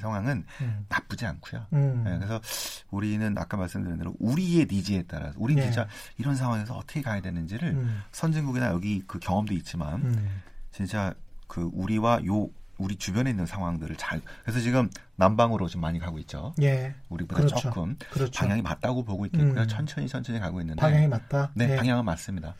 상황은 음. 나쁘지 않고요. 음. 네, 그래서 우리는 아까 말씀드린 대로 우리의 니즈에 따라서 우리 예. 진짜 이런 상황에서 어떻게 가야 되는지를 음. 선진국이나 여기 그 경험도 있지만 음. 진짜 그 우리와 요 우리 주변에 있는 상황들을 잘 그래서 지금 남방으로 좀 많이 가고 있죠. 예. 우리보다 그렇죠. 조금 그렇죠. 방향이 맞다고 보고 있겠고요. 음. 천천히 천천히 가고 있는데 방향이 맞다. 네 예. 방향은 맞습니다.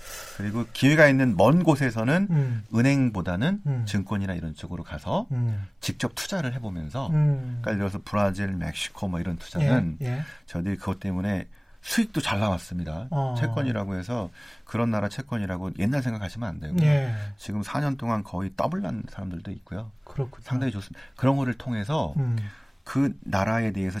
그리고 기회가 있는 먼 곳에서는 음. 은행보다는 음. 증권이나 이런 쪽으로 가서 음. 직접 투자를 해보면서 음. 그러니까 예를 들어서 브라질, 멕시코 뭐 이런 투자는 예. 예. 저희들이 그것 때문에 수익도 잘 나왔습니다. 어. 채권이라고 해서 그런 나라 채권이라고 옛날 생각하시면 안 되고 예. 지금 4년 동안 거의 더블 난 사람들도 있고요. 그렇군요. 상당히 좋습니다. 그런 거를 통해서 음. 그 나라에 대해서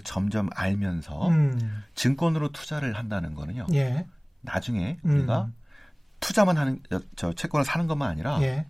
점점 알면서 음. 증권으로 투자를 한다는 거는요. 예. 나중에 음. 우리가 투자만 하는 저, 저 채권을 사는 것만 아니라 예.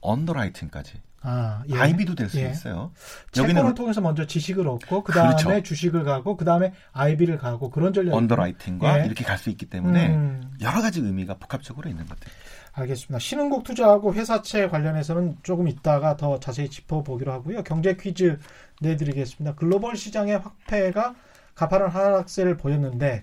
underwriting까지 아, 예. IB도 될수 예. 있어요. 채권을 여기는 통해서 먼저 지식을 얻고 그 다음에 그렇죠. 주식을 가고 그 다음에 IB를 가고 그런 전략. underwriting과 예. 이렇게 갈 수 있기 때문에 음. 여러 가지 의미가 복합적으로 있는 것 같아요. 알겠습니다. 신흥국 투자하고 회사채 관련해서는 조금 이따가 더 자세히 짚어보기로 하고요. 경제 퀴즈 내드리겠습니다. 글로벌 시장의 확패가 가파른 하락세를 보였는데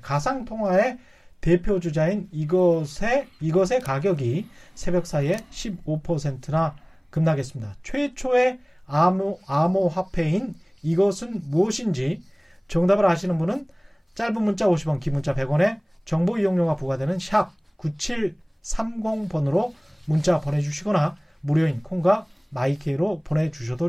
가상통화의 대표 주자인 이것의 이것의 가격이 새벽 사이에 15%나 급락했습니다. 최초의 암호 암호 화폐인 이것은 무엇인지 정답을 아시는 분은 짧은 문자 50원, 긴 문자 100원에 정보 이용료가 부과되는 샵 9730번으로 문자 보내주시거나 무료인 콩과 마이케이로 보내주셔도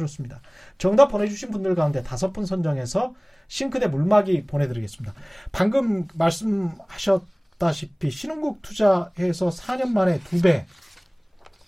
좋습니다. 정답 보내주신 분들 가운데 다섯 분 선정해서 싱크대 물막이 보내드리겠습니다. 방금 말씀하셨다시피 신흥국 투자해서 4년 만에 두 배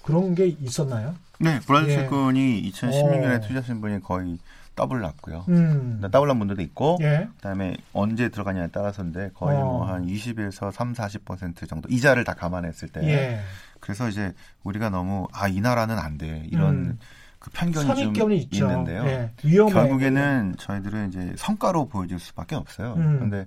그런 게 있었나요? 네, 브라질 예. 채권이 2016년에 어. 투자하신 분이 거의 더블 났고요. 음, 더블 난 분들도 있고 예, 그다음에 언제 들어가냐에 따라서인데 거의 어. 뭐한 20에서 3, 40% 정도 이자를 다 감안했을 때 예. 그래서 이제 우리가 너무 아 이 나라는 안 돼 이런 음. 그 편견이 좀 있죠. 있는데요. 예. 결국에는 저희들은 이제 성과로 보여줄 수밖에 없어요. 음. 그런데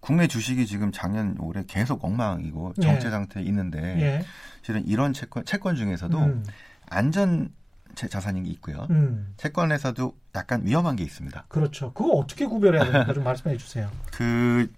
국내 주식이 지금 작년 올해 계속 엉망이고 예. 정체 상태에 있는데 예, 실은 이런 채권 채권 중에서도 음, 안전 자- 자산이 있고요. 음, 채권에서도 약간 위험한 게 있습니다. 그렇죠. 그거 어떻게 구별해야 되는가 좀 말씀해 주세요. 그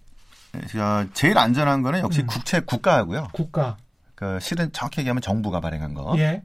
저, 제일 안전한 거는 역시 음. 국채 국가고요. 국가, 그 실은 정확히 얘기하면 정부가 발행한 거. 예,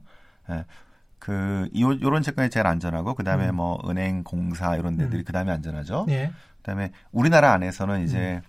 그 요, 요런 채권이 제일 안전하고 그다음에 음. 뭐 은행, 공사 이런 데들이 음. 그다음에 안전하죠. 예, 그다음에 우리나라 안에서는 이제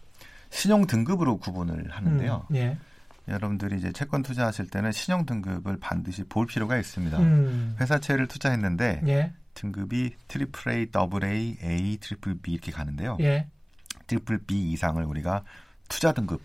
신용 등급으로 구분을 하는데요. 음, 예, 여러분들이 이제 채권 투자하실 때는 신용 등급을 반드시 볼 필요가 있습니다. 음, 회사채를 투자했는데 예, 등급이 triple A, double A, A, triple B 이렇게 가는데요. 예, triple B 이상을 우리가 투자 등급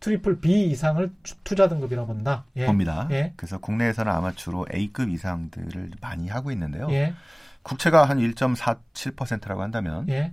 triple B 이상을 투- 투자 등급이라고 본다. 예, 봅니다. 예, 그래서 국내에서는 아마 주로 A급 이상들을 많이 하고 있는데요. 예, 국채가 한 1.47%라고 한다면 예,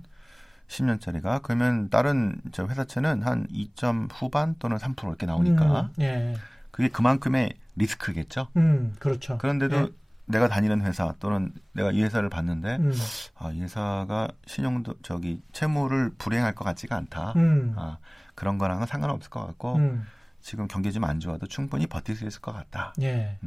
10년짜리가 그러면 다른 저 회사채는 한 2점 후반 또는 3% 이렇게 나오니까 음, 예, 그게 그만큼의 리스크겠죠. 음, 그렇죠. 그런데도 예. 내가 다니는 회사 또는 내가 이 회사를 봤는데 음. 아, 이 회사가 신용도 저기 채무를 불행할 것 같지가 않다. 음. 아, 그런 거랑은 상관없을 것 같고 음. 지금 경기 좀 안 좋아도 충분히 버틸 수 있을 것 같다. 예.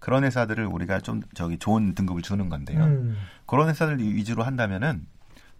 그런 회사들을 우리가 좀 저기 좋은 등급을 주는 건데요. 음. 그런 회사들 위주로 한다면은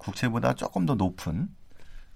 국채보다 조금 더 높은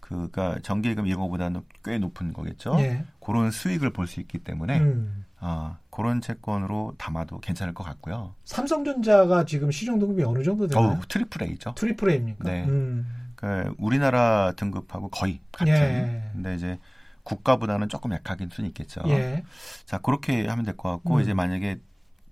그가 정기예금 이런 거보다는 꽤 높은 거겠죠. 예. 그런 수익을 볼 수 있기 때문에 음. 아, 그런 채권으로 담아도 괜찮을 것 같고요. 삼성전자가 지금 신용 등급이 어느 정도 되나요? 어우, triple A죠. triple A입니까? 네. 음. 그 우리나라 등급하고 거의 같은. 예. 근데 이제 국가보다는 조금 약할 수는 있겠죠. 예. 자 그렇게 하면 될 것 같고 음. 이제 만약에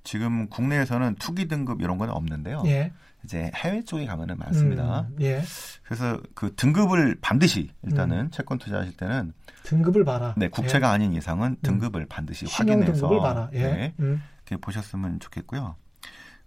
지금 국내에서는 투기 등급 이런 건 없는데요. 예. 이제 해외 쪽에 가면은 많습니다. 음. 예. 그래서 그 등급을 반드시 일단은 채권 투자하실 때는 등급을 봐라. 네 국채가 아닌 이상은 등급을 반드시 예. 신용 확인해서 등급을 봐라. 예. 네, 음. 이렇게 보셨으면 좋겠고요.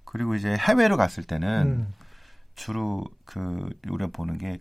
그리고 이제 해외로 갔을 때는 음. 주로 그 우리가 보는 게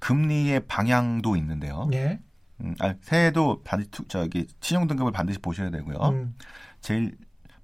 금리의 방향도 있는데요. 예. 음, 아, 해외도 반드시 투- 저기 신용 등급을 반드시 보셔야 되고요. 음. 제일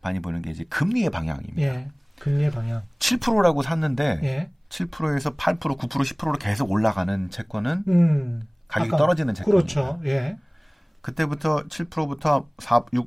많이 보는 게 이제 금리의 방향입니다. 예. 금리의 방향. 7%라고 샀는데 예. 7%에서 8%, 9%, 10%로 계속 올라가는 채권은 음. 가격이 아까- 떨어지는 채권입니다. 그렇죠. 예. 그때부터 7%부터 4, 6%,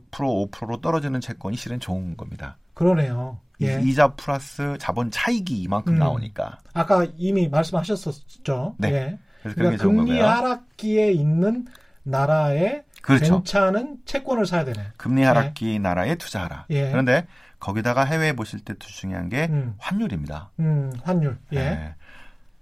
5%로 떨어지는 채권이 실은 좋은 겁니다. 그러네요. 예. 이- 이자 플러스 자본 차익이 이만큼 음. 나오니까. 아까 이미 말씀하셨었죠. 네. 예. 그래서 그러니까 금리 거고요. 하락기에 있는 나라에 그렇죠. 괜찮은 채권을 사야 되네. 금리 하락기 나라에 투자하라. 예. 그런데 거기다가 해외에 보실 때 중요한 게 음. 환율입니다. 음, 환율. 예. 예.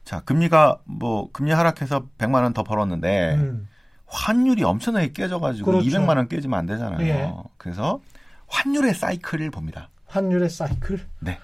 자, 금리가 뭐 금리 하락해서 100만 원 더 벌었는데 음. 환율이 엄청나게 깨져 가지고 그렇죠. 200만 원 깨지면 안 되잖아요. 예. 그래서 환율의 사이클을 봅니다. 환율의 사이클. 네.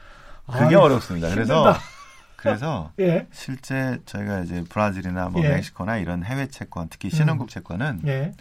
그게 아유, 어렵습니다. 그래서 힘들다. 그래서 예. 실제 저희가 이제 브라질이나 뭐 예. 멕시코나 이런 해외 채권, 특히 신흥국 채권은 예.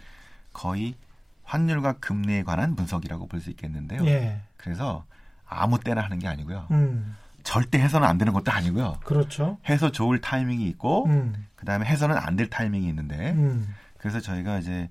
거의 환율과 금리에 관한 분석이라고 볼 수 있겠는데요. 예. 그래서 아무 때나 하는 게 아니고요. 음. 절대 해서는 안 되는 것도 아니고요. 그렇죠. 해서 좋을 타이밍이 있고 음. 그다음에 해서는 안 될 타이밍이 있는데 음. 그래서 저희가 이제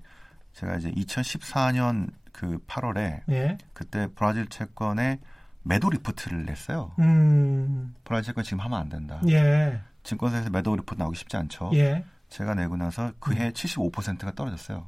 제가 이제 2014년 그 8월에 예. 그때 브라질 채권의 매도 리포트를 냈어요. 음. 브라질 채권 지금 하면 안 된다. 예. 증권사에서 매도 리포트 나오기 쉽지 않죠. 예. 제가 내고 나서 그해 75%가 떨어졌어요.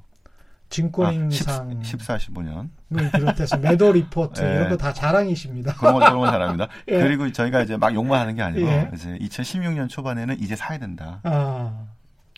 증권인상 아, 14, 15년. 을 비롯해서 매도 리포트 예. 이런 거 다 자랑이십니다. 그런 거, 그런 거 잘합니다. 예. 그리고 저희가 이제 막 욕만 하는 게 아니고 예. 이제 2016년 초반에는 이제 사야 된다. 아.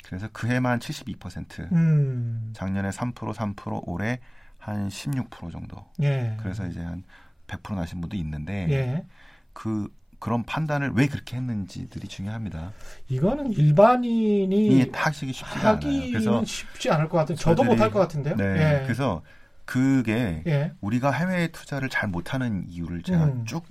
그래서 그 해만 72%, 음. 작년에 3%, 3%, 올해 한 16% 정도. 예. 그래서 이제 한 100% 나신 분도 있는데 예. 그 그런 판단을 왜 그렇게 했는지들이 중요합니다. 이거는 일반인이 이게 하시기 쉽지가 않아요. 그래서 쉽지 않을 것 같은. 저도 못할 것 같은데요. 네, 예. 그래서 그게 예. 우리가 해외 투자를 잘 못하는 이유를 제가 음. 쭉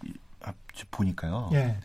앞- 보니까요. 예.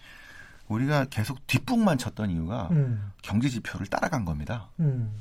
우리가 계속 뒷북만 쳤던 이유가 음. 경제 지표를 따라간 겁니다. 음.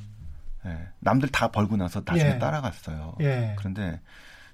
예, 남들 다 벌고 나서 나중에 예. 따라갔어요. 예. 그런데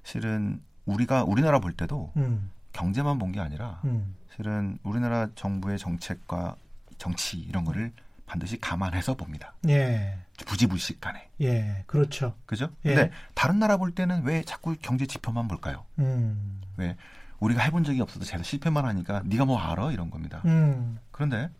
실은 우리가 우리나라 볼 때도 음. 경제만 본 게 아니라 음. 실은 우리나라 정부의 정책과 정치 이런 거를 반드시 감안해서 봅니다. 예. 부지불식 간에. 예. 그렇죠. 그죠? 예. 근데 다른 나라 볼 때는 왜 자꾸 경제 지표만 볼까요? 음. 왜 우리가 해본 적이 없어도 제가 실패만 하니까 네가 뭐 알아 이런 겁니다. 음. 그런데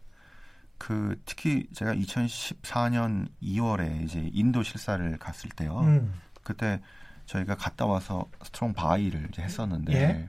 그 특히 제가 2014년 2월에 이제 인도 실사를 갔을 때요. 음. 그때 저희가 갔다 와서 strong buy를 이제 했었는데 예.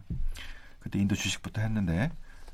그때 인도 주식부터 했는데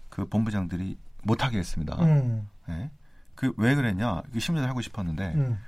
그 본부장들이 못하게 했습니다. 음. 예. 그왜 그랬냐? 그 심리를 하고 싶었는데 음.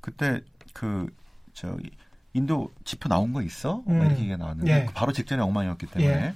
그때 그 저기 인도 지표 나온 거 있어? 막 음. 이렇게 얘기가 나왔는데 예. 그 바로 직전에 엉망이었기 때문에 예.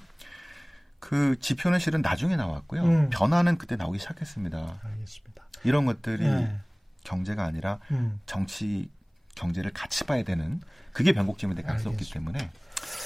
그 지표는 실은 나중에 나왔고요. 음. 변화는 그때 나오기 시작했습니다. 알겠습니다. 이런 것들이 예. 경제가 아니라 음. 정치 경제를 같이 봐야 되는 그게 변곡점이 될 가능성이 없기. 때문에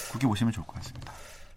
그렇게 보시면 좋을 것 같습니다.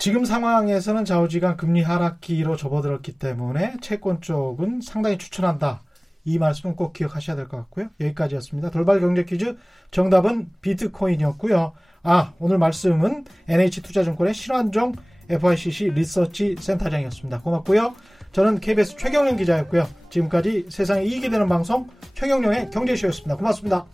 지금 상황에서는 좌우지간 금리 하락기로 접어들었기 때문에 채권 쪽은 상당히 추천한다. 이 말씀은 꼭 기억하셔야 될 것 같고요. 여기까지였습니다. 돌발 경제 퀴즈 정답은 비트코인이었고요. 아 오늘 말씀은 NH투자증권의 신환종 FICC 리서치 센터장이었습니다. 고맙고요. 저는 KBS 최경영 기자였고요. 지금까지 세상에 이익이 되는 방송 최경영의 경제쇼였습니다. 고맙습니다.